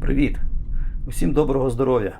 Привіт! Усім доброго здоров'я.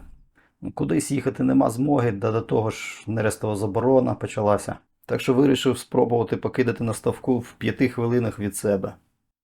Ну, Кудись їхати нема змоги, да до того ж нерестова заборона почалася. Так що вирішив спробувати покидати на ставку в п'яти хвилинах від себе.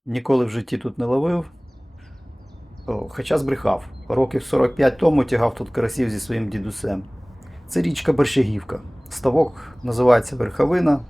Ніколи в житті тут не ловив. Хоча збрехав. Років 45 тому тягав тут карасів зі своїм дідусем. Це річка Борщагівка. Ставок називається Верховина.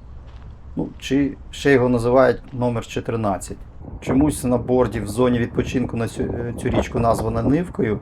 Ну, чи ще його називають номер 14. Чомусь на борді в зоні відпочинку на цю, е, цю річку названа Нивкою.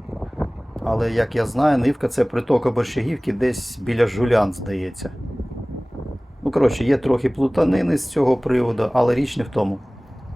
Але як я знаю, Нивка це притока Борщагівки десь біля Жулян, здається. Ну, коротше, є трохи плутанини з цього приводу, але річ не в тому.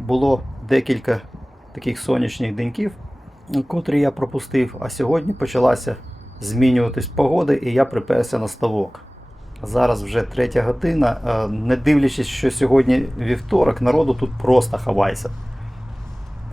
Було декілька таких сонячних деньків, котрі я пропустив, а сьогодні почалася змінюватись погода, і я приперся на ставок. Зараз вже третя година. е, Не дивлячись, що сьогодні вівторок, народу тут просто хавайся.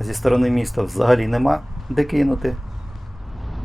Зі сторони міста взагалі нема де кинути.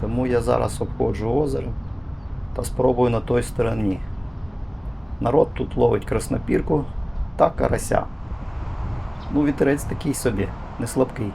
Тому я зараз обходжу озеро та спробую на той стороні. Народ тут ловить краснопірку та карася. Ну, вітерець такий собі, не слабкий.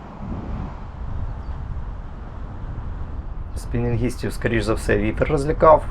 Спінінгістів, скоріш за все, вітер розлякав.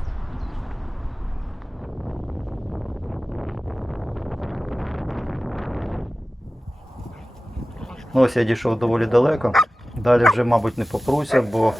Ось я дійшов доволі далеко. Далі вже, мабуть, не попруся, бо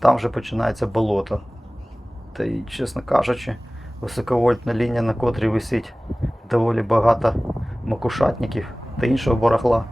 там вже починається болото. Та й, чесно кажучи, високовольтна лінія, на котрій висить доволі багато макушатників та іншого барахла,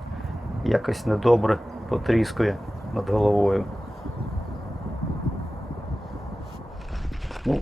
якось недобре потріскує над головою. Ну,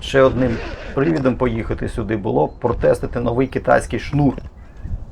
ще одним привідом поїхати сюди було протестити новий китайський шнур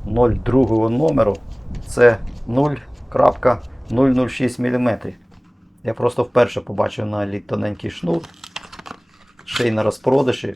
02 номеру. Це 0.006 мм. Я просто вперше побачив на лід тоненький шнур. Ще й на розпродажі.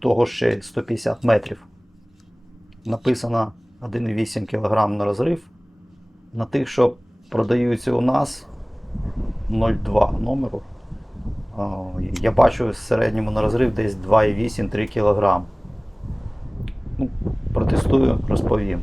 Того ще 150 метрів. Написано 1,8 кг на розрив. На тих, що продаються у нас 0,2 номеру. Я бачу в середньому на розрив десь 2,8-3 кг. Ну, протестую, розповім.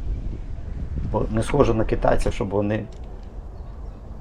Бо не схоже на китайців, щоб вони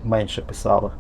менше писали.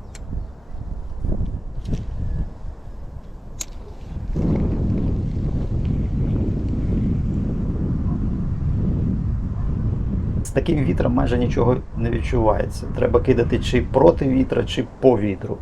З таким вітром майже нічого не відчувається. Треба кидати чи проти вітра, чи по вітру.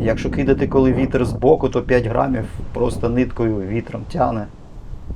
Якщо кидати, коли вітер з боку, то 5 грамів просто ниткою вітром тяне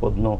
по дну.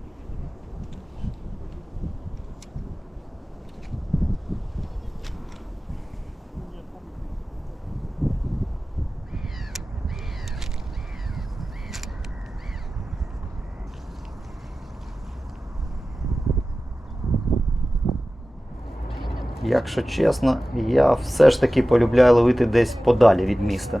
Якщо чесно, я все ж таки полюбляю ловити десь подалі від міста.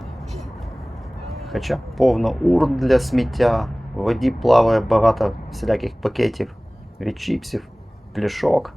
Хоча повно урн для сміття, в воді плаває багато всіляких пакетів від чіпсів, пляшок,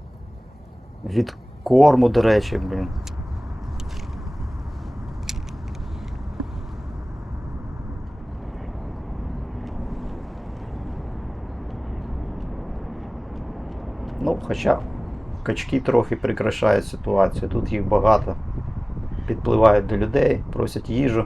від корму, до речі, блін. Ну, хоча качки трохи прикрашають ситуацію. Тут їх багато. Підпливають до людей, просять їжу.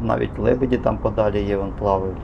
Навіть лебеді там подалі є, вон плавають.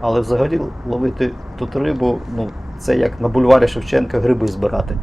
Але взагалі ловити тут рибу, ну, це як на бульварі Шевченка гриби збирати.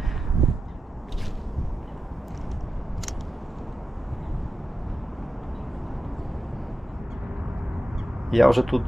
Я вже тут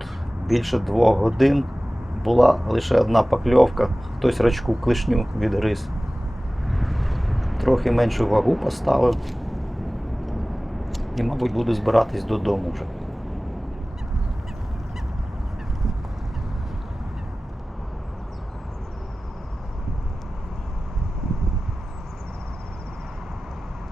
більше двох годин. Була лише одна покльовка, хтось рачку клишню відгриз. Трохи меншу вагу поставив. І, мабуть, буду збиратись додому вже.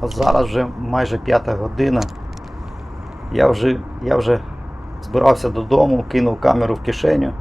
А зараз вже майже п'ята година. Я вже, я вже збирався додому, кинув камеру в кишеню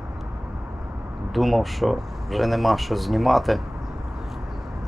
Думав, що вже нема що знімати.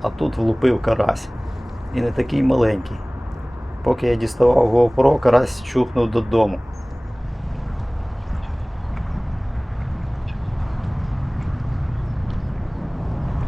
А тут влупив карась. І не такий маленький. Поки я діставав GoPro, карась чухнув додому.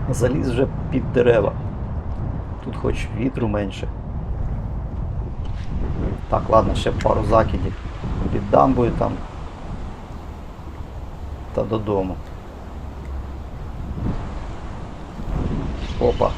Заліз вже під дерева. Тут хоч вітру менше. Так, ладно, ще пару закидів під дамбою там. Та додому. Опа.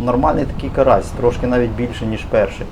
Нормальний такий карась, трошки навіть більше, ніж перший.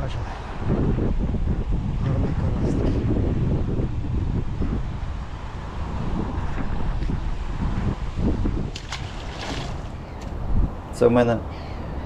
Бачили? Гарний карась такий. Це в мене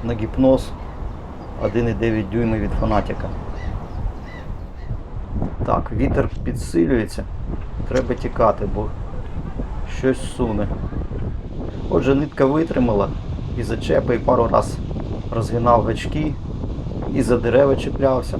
на гіпноз 1,9 дюйми від фанатіка. Так, вітер підсилюється. Треба тікати, бо щось суне. Отже, нитка витримала і зачепи, і пару раз розгинав гачки і за дерева чіплявся.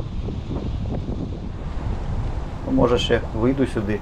Ну, Може ще вийду сюди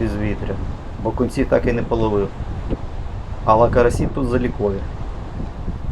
без вітря, бо кінці так і не половив. Але карасі тут залікові.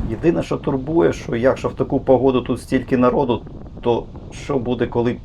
Єдине, що турбує, що якщо в таку погоду тут стільки народу, то що буде, коли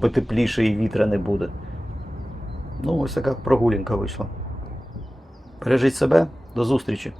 потепліше і вітра не буде? Ну, ось така прогулянка вийшла. Бережіть себе, до зустрічі!